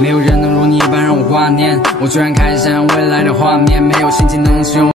没有人能如你一般让我挂念。我居然开始想象未来的画面没有心情能使用